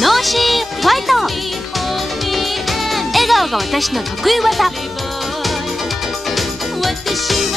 脳神ホワイト。笑顔が私の得意技。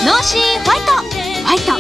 脳神ホワイト。ホワイト。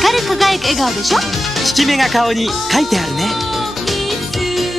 光る輝く笑顔でしょ？効き目が顔に書いてあるね。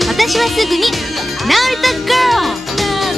私はすぐに「ナウトガー。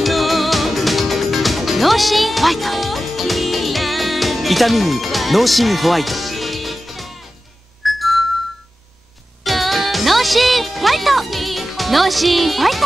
ル」脳神ホワイト。痛みに脳神ホワイト脳神ホワイト。脳神ホワイト。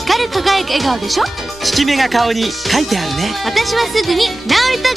光る輝く笑顔でしょ？効き目が顔に書いてあるね。私はすぐに「ナウト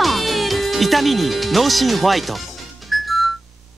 ガール」痛みに脳神ホワイト